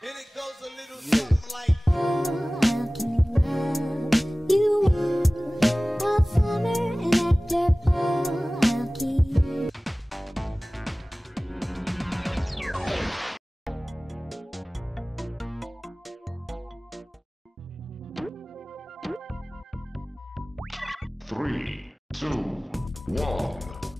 And it goes a little something like.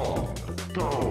One, go!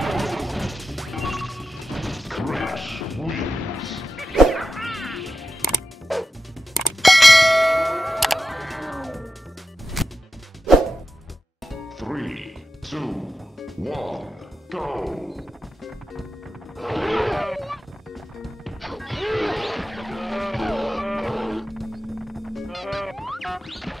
you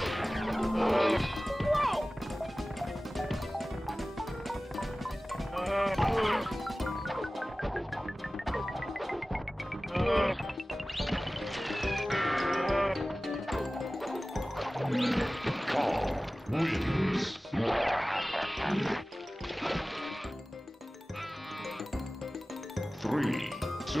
three, two,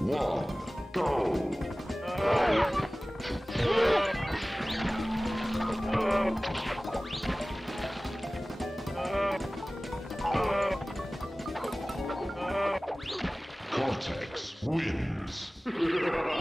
one, go! Cortex wins!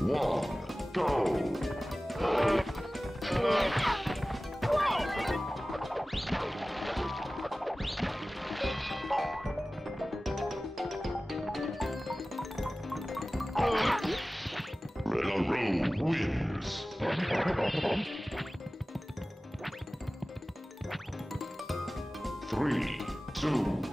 one, go!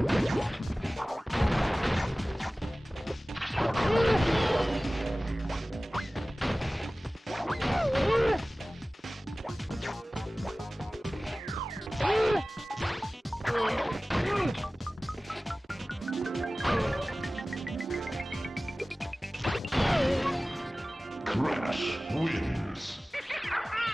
Yeah.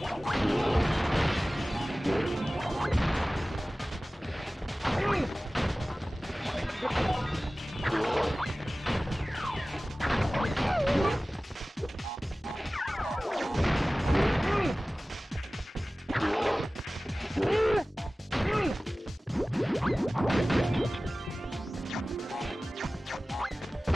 Let's go.